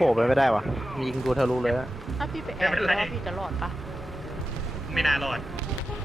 ผล่ไปไม่ได้วะมียิงกูทะลุเลยอะถ้าพี่ไปแอบแล้วพี่จะรอดปะไม่น่ารอด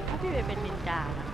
ถ้าพี่ไปเป็นนินจานะ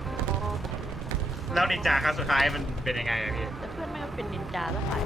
แล้วนินจาครั้งสุดท้ายมันเป็นยังไงอะพี่แต่เพื่อนไม่งเป็นนินจาแล้วสาย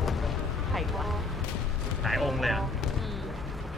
ไข่กว่าหลายองค์เลยอะอืม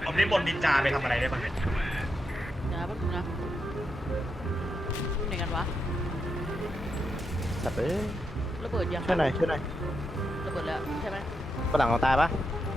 ผมนี่บนนินจาไปทำอะไรได้บ้างเนี่ยเดี๋ยวแป๊บนึงนะอยู่ไหนกันวะสัตว์เอ้ยระเบิดยังช่วยหน่อยช่วยหน่อยระเบิดแล้วใช่ไหมฝรั่งเราตายปะ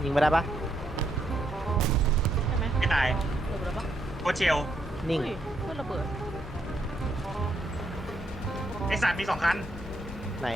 ยิงไม่ได้ปะใช่ ไหมไม่ตายระเบิดแล้วปะโคชเชลนิ่ง เฮ้ยเพื่อนระเบิดไอสัตว์มีสองคันไหน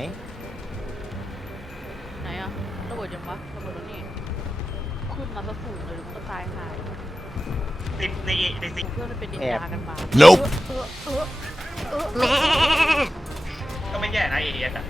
ไหนอะระเบิดยังวะระเบิดแล้วนี่ขึ้นมาสักฝูงเลยมันก็ตายหายติดในในซิงเพื่อนมันเป็นนินแอบจากันมา Nope เออเออเออเออก็ไม่แย่นะเอเอสอะ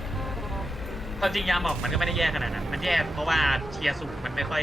ความจริงยาหมอกมันก็ไม่ได้แย่ขนาดนั้นมันแย่เพราะว่าเทียร์สูงมันไม่ค่อย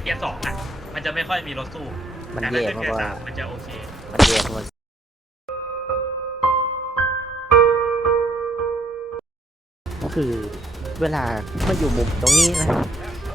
เทียร์สองอะ มันจะไม่ค่อยมีรถสู้มันแต่ถ้าแย่เป็นเพเทียราะร์ว่าสามมันจะโอเค มันแย่เพราะมันก็คือเวลามาอยู่มุมตรงนี้นะ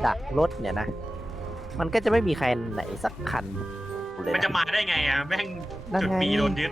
ดักรถเนี่ยนะ มันก็จะไม่มีใครไหนสักคันเลยมันจะนะมาได้ไงอะแม่งนั่นจุดไงบีโดนยึด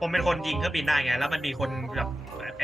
ผมเป็นคนยิงเครื่องบินได้ไง แล้วมันมีคนแบบ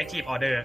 active order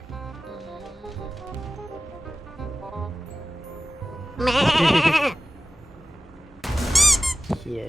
เฮีย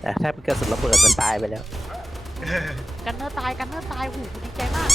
แต่ถ้าเป็นกระสุนระเบิดมันตายไปแล้วกันเนอร์ตายกันเนอร์ตายหูดีใจมาก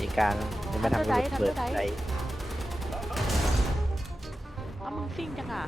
มีการยังไม่ทำให้ระเบิดทันเดอร์ไดร์ใจเอ้ามึงซิ่งจังอะ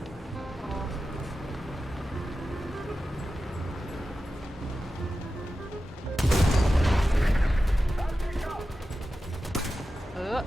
เออ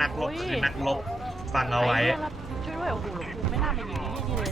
นักรบโอ้ยคือนักรบ ฟังเอาไว้ปแล้วช่วยด้วยโอ้โหหลวงปู่ไม่น่ามาอย่างนี้นี่เลย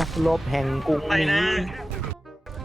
นักรบแห่งกรุงไปนะนี้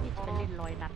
นี่จะไปเล่นร้อยนัด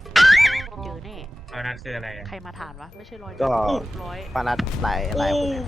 เจอแน่เอานั่นคืออะไรอะใครมาฐานวะไม่ใช่ร้อยนัก็ดร้อยปานัดหลายหลายคนเนี่ย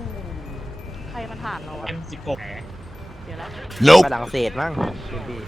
ใครมาฐานเราอะเอ็มสิบหกเดี๋ยวแล้ว Nope ฝรั่งเศสมั้งพี่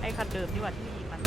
ไอ้คันเดิมที่ว่าที่ยิงมัน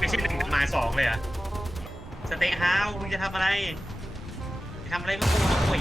ไม่ใช่หนึ่งมาสองเลยเหรอะสเต็กฮาวมึงจะทำอะไรจะทำอะไรมึงกูมาคุย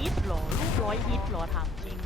ฮิตเหรอลูกร้อยฮิตเหรอถามจริง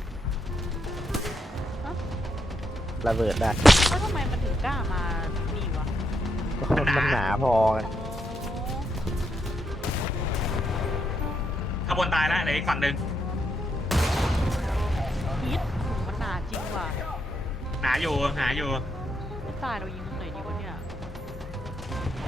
ระเบิดได้แล้วทำไมมันถึงกล้ามานี่วะก็มันหนาพอไงขบวนตายแล้วเหลืออีกฝั่งหนึ่งฮิตโหมันหนาจริงว่ะหาอยู่หาอยู่ไม่ตายเรายิงตรงไหนดีวะเนี่ย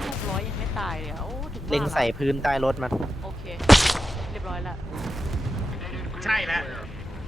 ลูกร้อยยังไม่ตายเลยอะโอ้ถึงว่าเล็งใส่พื้นใต้รถมัน โอเค เรียบร้อยละ ใช่แล้ว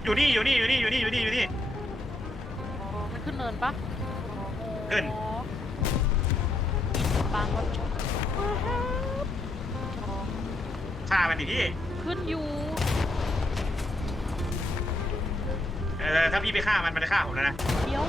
อยู่นี่อยู่นี่อยู่นี่อยู่นี่อยู่นี่อยู่นี่ มันขึ้นเนินปะขึ้น อ๋อปางรถฆ่ามันดิพี่ขึ้นอยู่เออถ้าพี่ไปฆ่ามันมันจะฆ่าผมแล้วนะเดี๋ยว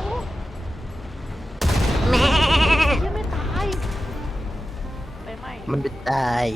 ยังไม่ตายไปไหมมันเป็นตาย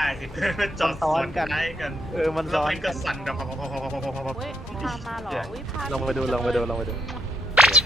ตายสิมันจอดสวนกันกันเออมันแล้วร้อนมันก็สั่นแบบพอพอพอพอพอพอพอเฮ้ยพามาเหรออุ้ยพาลองไปดูลองไปดูลองไปดู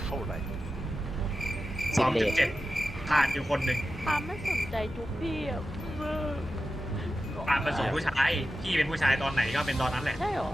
เท่าไหร่สองจุดเจ็ดผ่านอยู่คนหนึ่งพาไม่สนใจจุ๊บพี่อะผ่านมาสู่ผู้ชายพี่เป็นผู้ชายตอนไหนก็เป็นตอนนั้นแหละใช่เหรอ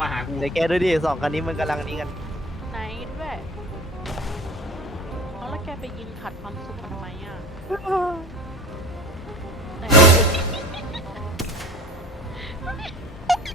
มาหากูเดี๋ยวแกดูดิสองคันนี้มันกำลังนี้กัน ไหนด้วยเอาแล้วแกไปยิงขัดความสุขมันทำไมอะไหน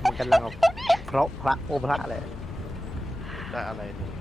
มันกำลังเพราะพระโอพระเลย ได้อะไรเนี่ย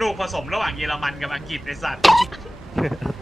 ลูกผสมระหว่างเยอรมันกับอังกฤษไอสัตว์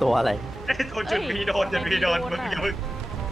ตัวอะไร ไอ้โดนจุดพีโดนจุดพีโดนมึงอย่าเพิ่ง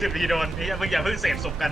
จุดพีโดนนี่มึงอย่าเพิ่งเสพสุขกัน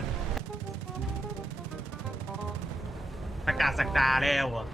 าศสักดาแล้วอะ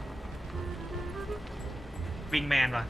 วิงแมนวะ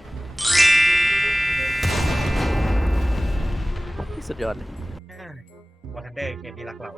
สุดยอดเลยวันทนเดอร์เคมีรักเรา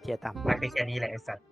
เทียต่ำรักได้แค่นี้แหละไอ้สัตว์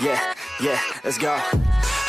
Yeah, yeah, let's go.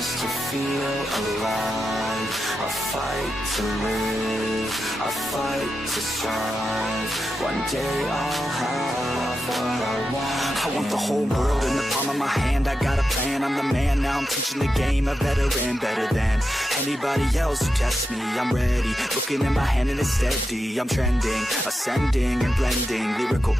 just to feel alive. I fight to live. I fight to strive. One day I'll have what I want. I want the whole world in the palm of my hand. I got a plan. I'm the man. Now I'm teaching the game. A veteran, better than anybody else who tests me. I'm ready. Looking in my hand and it's steady. I'm trending, ascending and blending. Lyrical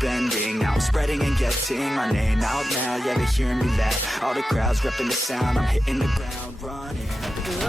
bending. Now I'm spreading and getting my name out now. Yeah, they hearing me laugh. All the crowds repping the sound. I'm hitting the ground. เออ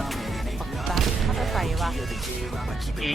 ปักตาเขาจะใส่ว่ะเอ๋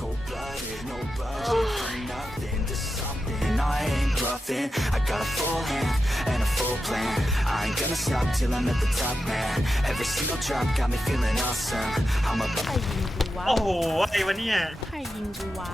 Cold-blooded, no budget for nothing to something. I ain't bluffing. I got a full hand and a full plan. I ain't gonna stop till I'm at the top, man. Every single drop got me feeling awesome. I'm about ใครยิงกูวะโอ้โหอะไรวะเนี่ยใครยิงกูวะ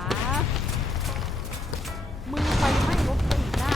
มือไฟไหม้รถไปอีกหน้า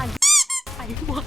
ไอ้หมด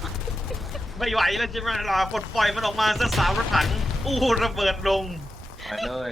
ไม่ไหวแล้วใช่ไหมล่ะกดไฟมันออกมาซะสาวรถถังอู้ระเบิดลงปล่อยเลย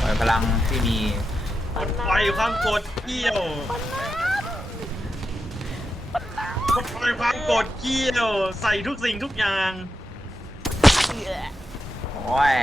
ปล่อยพลังที่มีกดไฟความโกรธเกี้ยวกดไฟความโกรธเกี้ยว ใส่ทุกสิ่งทุกอย่าง โอ้ย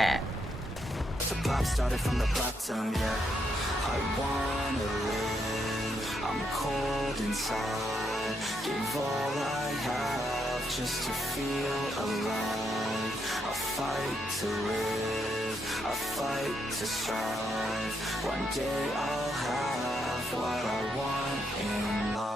The pop started from the bottom, yeah. I wanna live. I'm cold inside. Give all I have just to feel alive. I fight to live. I fight to strive. One day I'll have what I want in life.